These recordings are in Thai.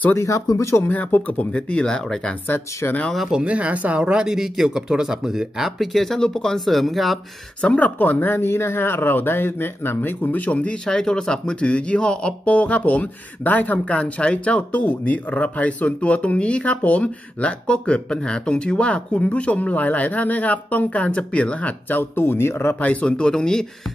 สวัสดีครับ คุณผู้ชมฮะพบกับผมเท็ดดี้และรายการ Ted Channel ครับผมเนื้อหาสาระดีๆ เกี่ยวกับโทรศัพท์มือถือแอปพลิเคชันอุปกรณ์เสริมครับสำหรับก่อนหน้านี้นะฮะเราได้แนะนำให้คุณผู้ชมที่ใช้โทรศัพท์มือถือยี่ห้อ Oppo ครับผม ได้ทำการใช้เจ้าตู้นิรภัยส่วนตัวตรงนี้ครับผม และก็เกิดปัญหาตรงที่ว่าคุณผู้ชมหลายๆ ท่านนะครับ ต้องการจะเปลี่ยนรหัสเจ้าตู้นิรภัยส่วนตัวตรงนี้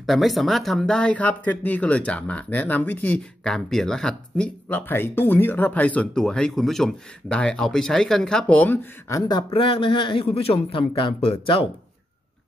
แต่ไม่สามารถทำได้ครับเท็ดดี้ก็เลยจะมาแนะนำวิธีการเปลี่ยนรหัสนิรภัยตู้นิรภัยส่วนตัวให้คุณผู้ชมได้เอาไปใช้กันครับผม อันดับแรกนะฮะให้คุณผู้ชมทำการเปิดเจ้า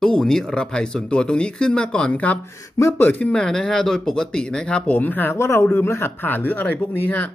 ตู้นิรภัยส่วนตัวตรงนี้ขึ้นมาก่อนครับ เมื่อเปิดขึ้นมานะฮะโดยปกตินะครับผมหากว่าเราลืมรหัสผ่านหรืออะไรพวกนี้ฮะ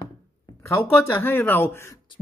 เขาก็จะให้เรา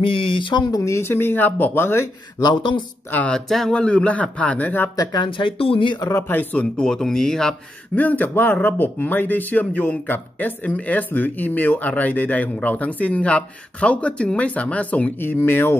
มีช่องตรงนี้ใช่ไหมครับ บอกว่าเฮ้ยเราต้องอแจ้งว่าลืมรหัสผ่านนะครับ แต่การใช้ตู้นิรภัยส่วนตัวตรงนี้ครับ เนื่องจากว่าระบบไม่ได้เชื่อมโยงกับ SMS หรืออีเมลอะไรใด ๆ ของเราทั้งสิ้นครับเขาก็จึงไม่สามารถส่งอีเมล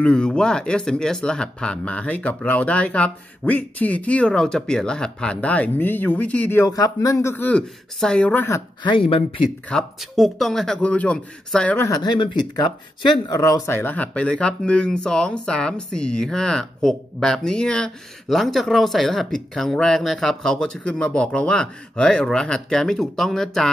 หรือว่า SMS รหัสผ่านมาให้กับเราได้ครับ วิธีที่เราจะเปลี่ยนรหัสผ่านได้ มีอยู่วิธีเดียวครับ นั่นก็คือใส่รหัสให้มันผิดครับถูกต้องนะครับคุณผู้ชม ใส่รหัสให้มันผิดครับ เช่นเราใส่รหัสไปเลยครับ 1 2 3 4 5 6 แบบนี้ฮะหลังจากเราใส่รหัสผิดครั้งแรกนะครับเขาก็จะขึ้นมาบอกเราว่าเฮ้ยรหัสแกไม่ถูกต้องนะจ๊ะ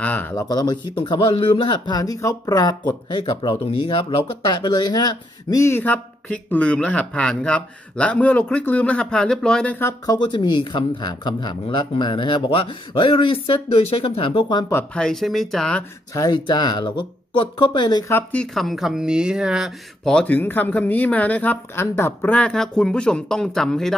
อ่าเราก็ต้องมาคิดตรงคำว่าลืมรหัสผ่านที่เขาปรากฏให้กับเราตรงนี้ครับ เราก็แตะไปเลยฮะนี่ครับคลิกลืมรหัสผ่านครับ และเมื่อเราคลิกลืมรหัสผ่านเรียบร้อยนะครับเขาก็จะมีคำถามคำถามข้างล่างมานะฮะบอกว่าเฮ้ยรีเซ็ตโดยใช้คำถามเพื่อความปลอดภัยใช่ไหมจ๊ะใช่จ้าเราก็ กดเข้าไปเลยครับที่คำคำนี้ฮะพอถึงคำคำนี้มานะครับ อันดับแรกฮะคุณผู้ชมต้องจำให้ไ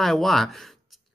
ด้ว่า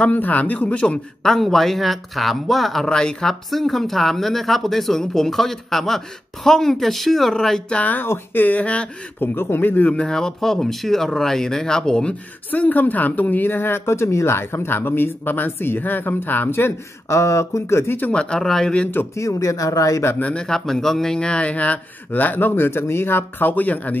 คำถามที่คุณผู้ชมตั้งไว้ฮะถามว่าอะไรครับ ซึ่งคำถามนั้นนะครับในส่วนของผมเขาจะถามว่า พ่องแกชื่ออะไรจ้าโอเคฮะผมก็คงไม่ลืมนะฮะว่าพ่อผมชื่ออะไรนะครับผมซึ่งคำถามตรงนี้นะฮะก็จะมีหลายคำถามมีประมาณ4ี่ห้าคำถาม เช่นเอ่อคุณเกิดที่จังหวัดอะไรเรียนจบที่โรงเรียนอะไรแบบนั้นนะครับ มันก็ง่ายๆฮะและนอกเหนือจากนี้ครับเขาก็ยังอนุ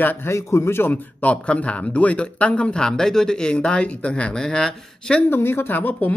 ญาตให้คุณผู้ชมตอบคำถามด้วยตั้งคำถามได้ด้วยตัวเองได้อีกต่างหากนะฮะเช่นตรงนี้เขาถามามว่าผม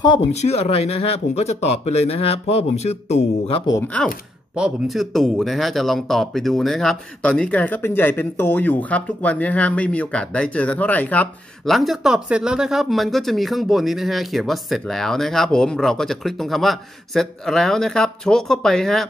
พ่อผมชื่ออะไรนะฮะ ผมก็จะตอบไปเลยนะฮะ พ่อผมชื่อตู่ครับผมอ้าวพ่อผมชื่อตู่นะฮะจะลองตอบไปดูนะครับ ตอนนี้แกก็เป็นใหญ่เป็นโตอยู่ครับ ทุกวันนี้ฮะไม่มีโอกาสได้เจอกันเท่าไหร่ครับ หลังจากตอบเสร็จแล้วนะครับ มันก็จะมีข้างบนนี้นะฮะเขียนว่าเสร็จแล้วนะครับ ผมเราก็จะคลิกตรงคำว่าเสร็จแล้วนะครับ โชว์เข้าไปฮะ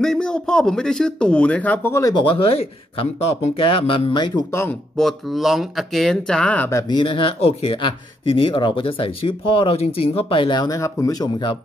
ในเมื่อพ่อผมไม่ได้ชื่อตู่นะครับเขาก็เลยบอกว่าเฮ้ยคำตอบของแกมันไม่ถูกต้องบทลองอเกนจ้าแบบนี้นะฮะโอเคอะทีนี้เราก็จะใส่ชื่อพ่อเราจริง ๆ เข้าไปแล้วนะครับ คุณผู้ชมครับ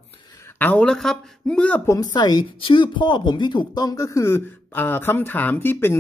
เอาละครับ เมื่อผมใส่ชื่อพ่อผมที่ถูกต้องก็คืออคำถามที่เป็น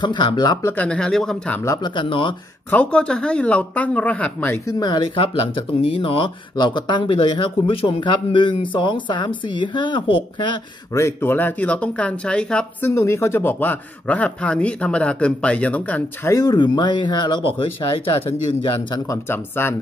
คำถามลับแล้วกันนะฮะเรียกว่าคำถามลับแล้วกันเนาะเขาก็จะให้เราตั้งรหัสใหม่ขึ้นมาเลยครับ หลังจากตรงนี้เนาะเราก็ตั้งไปเลยฮะคุณผู้ชมครับ 1 2 3 4 5 6ฮะเลขตัวแรกที่เราต้องการใช้ครับ ซึ่งตรงนี้เขาจะบอกว่ารหัสพาณิธรรมดาเกินไปยังต้องการใช้หรือไม่ฮะเราก็บอกเฮ้ยใช้จ้าฉันยืนยันฉันความจำสั้น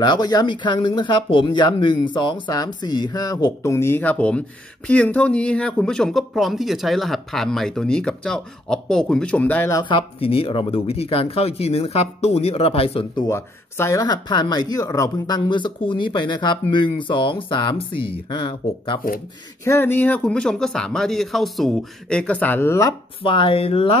แล้วก็ย้ำอีกครั้งหนึ่งนะครับผมย้ำหนึ่งสองสามสี่ห้าหกตรงนี้ครับผม เพียงเท่านี้ฮะคุณผู้ชมก็พร้อมที่จะใช้รหัสผ่านใหม่ตัวนี้กับเจ้า oppo คุณผู้ชมได้ได้แล้วครับ ทีนี้เรามาดูวิธีการเข้าอีกทีนึงนะครับ ตู้นิรภัยส่วนตัว ใส่รหัสผ่านใหม่ที่เราเพิ่งตั้งเมื่อสักครู่นี้ไปนะครับ 1 2 3 4 5 6 ครับผม แค่นี้ฮะคุณผู้ชมก็สามารถที่จะเข้าสู่เอกสารลับไฟล์ลั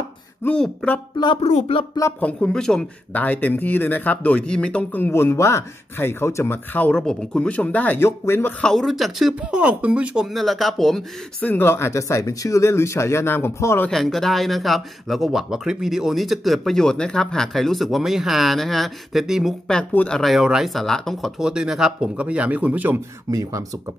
บ รูปรับรับรูปรับรับของคุณผู้ชมได้เต็มที่เลยนะครับ โดยที่ไม่ต้องกังวลว่าใครเขาจะมาเข้าระบบของคุณผู้ชมได้ ยกเว้นว่าเขารู้จักชื่อพ่อคุณผู้ชมนั่นแหละครับผม ซึ่งเราอาจจะใส่เป็นชื่อเล่นหรือฉายานามของพ่อเราแทนก็ได้นะครับ แล้วก็หวังว่าคลิปวิดีโอนี้จะเกิดประโยชน์นะครับ หากใครรู้สึกว่าไม่ฮานะฮะ เท็ดดี้มุกแปกพูดอะไรไร้สาระต้องขอโทษด้วยนะครับ ผมก็พยายามให้คุณผู้ชมมีความสุขกับ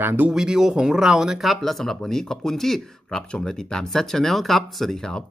การดูวิดีโอของเรานะครับ และสำหรับวันนี้ขอบคุณที่รับชมและติดตาม Set Channel ครับ สวัสดีครับ